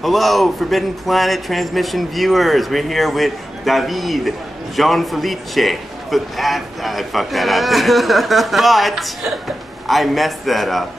Hello, Forbidden Planet transmission viewers. We're here with David Jean Felice. But that, I fucked that up. but I messed that up.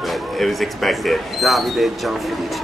But it was expected. Davide Gianfelice.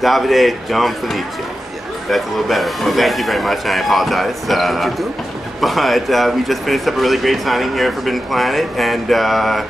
Davide Gianfelice. That's a little better. Well, thank you very much, and I apologize. Uh, you too. but uh, we just finished up a really great signing here at Forbidden Planet, and uh,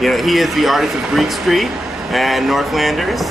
you know he is the artist of Greek Street and Northlanders,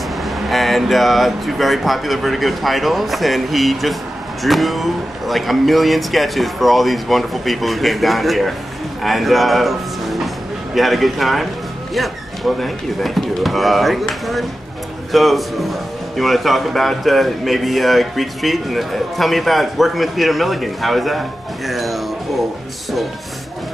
and uh, two very popular Vertigo titles, and he just drew like a million sketches for all these wonderful people who came down here, and And a lot uh, you had a good time. Yeah, Well, thank you, thank you. yeah, very Um, good time. so, uh, you want to talk about uh, maybe uh, Greek Street and uh, tell me about working with Peter Milligan? How is that? uh, oh, so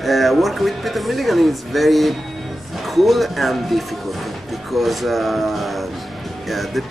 uh, work with Peter Milligan is very cool and difficult because uh, yeah, the,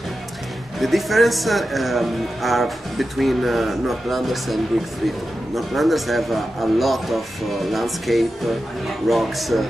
the difference um, are between uh, Northlanders and Greek Street. Northlanders have a lot of uh, landscape, uh, rocks, uh,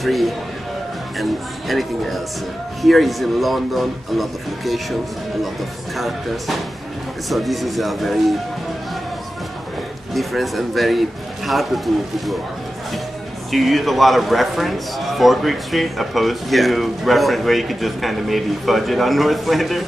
tree, and anything else. Here is in London, a lot of locations, a lot of characters. So this is a very different and very hard to, to draw. Do you use a lot of reference for Greek Street opposed to Yeah. reference where you could just kind of maybe fudge it on Northlanders?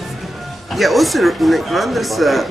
Yeah, also in Northlanders uh,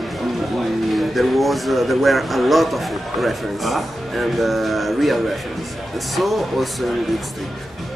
there was uh, there were a lot of reference and uh, real reference. And so also in Greek Street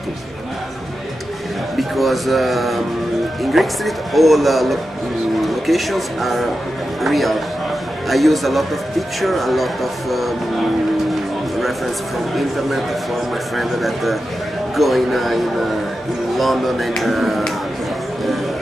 too. Because um, in Greek Street all uh, lo- mm, locations are real. I use a lot of picture, a lot of um, internet from my friend that uh, going uh, in, uh, in London and uh, uh,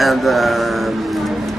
and um,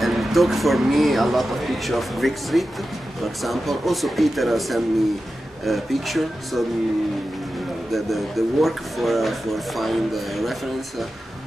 and took for me a lot of picture of Greek Street, for example. Also Peter uh, sent me a picture, so mm, the, the, the work for for find reference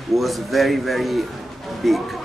was very very big.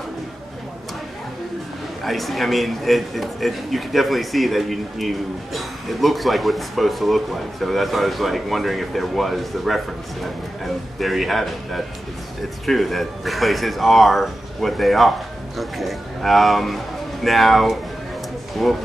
I see. I mean, it, it, it, you can definitely see that you, you, it looks like what it's supposed to look like. So that's why I was like wondering if there was the reference, and, and there you have it. That it's, it's true that the places are what they are. Okay. Um, now,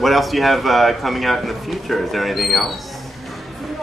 what else do you have uh, coming out in the future? Is there anything else?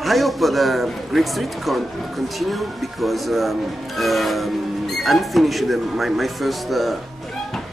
I hope the Greek Street con- continue because um, um, I'm finishing my, my first uh,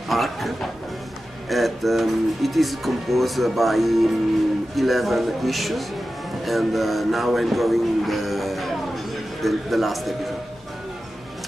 arc. At, um, it is composed by um, 11 issues and uh, now I'm drawing the, the, the last episode.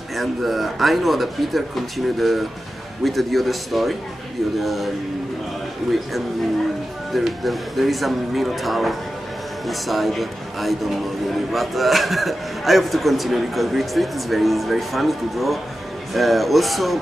And uh, I know that Peter continued uh, with the other story, the other, um, and there, there, there is a Minotaur inside. I don't know really, but uh, I hope to continue because Greek Street is very is very funny to draw. Uh, also,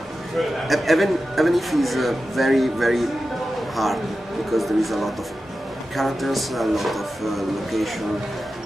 even even if it's uh, very very hard because there is a lot of characters, a lot of uh, location,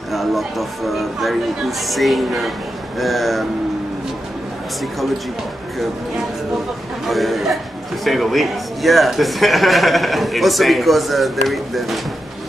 a lot of uh, very insane uh, um, psychological. Uh, To say the least. yeah. also because uh, there, i- there,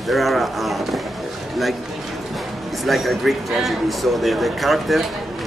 there are uh, like it's like a Greek tragedy. So the, the character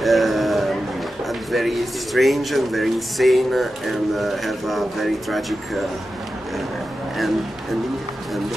um, very strange and very insane and uh, have a very tragic uh, uh, end, ending. And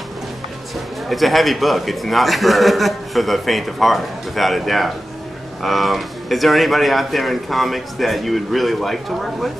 It's a heavy book. It's not for for the faint of heart, without a doubt. Um, is there anybody out there in comics that you would really like to work with?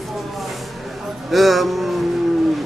um,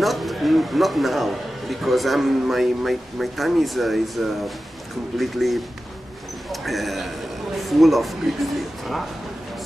not not now because I'm my my, my time is uh, is uh, completely uh, full of Greek Street.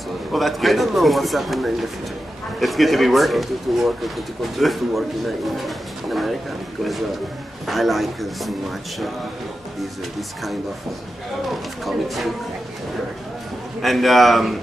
So Well, that's good. I don't know what's happening in the future. It's good I to be working. To, to work, uh, to continue to work in, uh, in, in America because uh, I like uh, so much uh, this uh, this kind of, uh, of comics book. And um,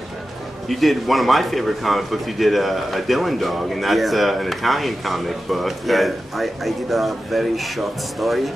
you did one of my favorite comic books. You did a, a Dylan Dog, and that's Yeah. uh, an Italian comic book. Yeah, I, I did a very short story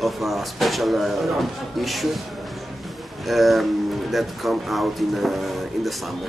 of a special uh, issue um, that come out in uh, in the summer.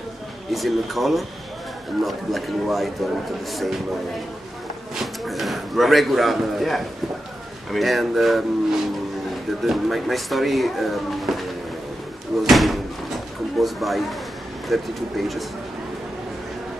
It's in color, and not black and white or with the same uh, uh, Right. regular. Uh, yeah. I mean, And um, the, the, my, my story um, was composed by 32 pages.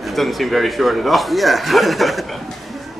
It doesn't seem very short at all. Yeah,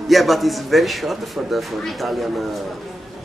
yeah, but it's very short for the for Italian uh,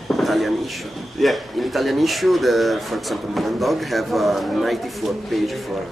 Italian issue. Yeah. In Italian issue, the for example, the Dog have a 94 page for,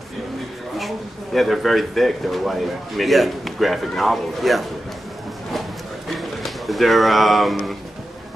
issue. Yeah, they're very thick. They're like mini Yeah. graphic novels. Yeah. Is there um,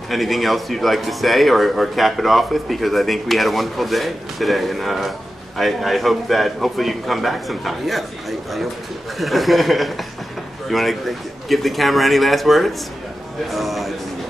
anything else you'd like to say or, or cap it off with? Because I think we had a wonderful day today, and uh, I, I hope that hopefully you can come back sometime. Yeah, I, I hope to. You want to give the camera any last words? Uh, I don't know.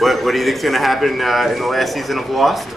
What, what do you think's going to happen uh, in the last season of Lost?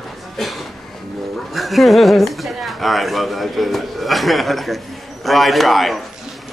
No. All right, well, that's uh, Okay. Well, I don't tried. know.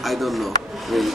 I don't know. Really.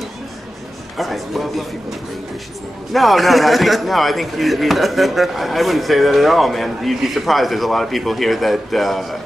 All right. It's Well, difficult. My English is not no, no, no, I think no, I think you, you, you, I I wouldn't say that at all, man. You'd be surprised. There's a lot of people here that uh,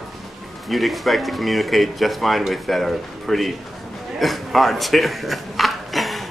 you'd expect to communicate just fine with that are pretty hard to.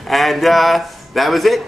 and uh, that was it.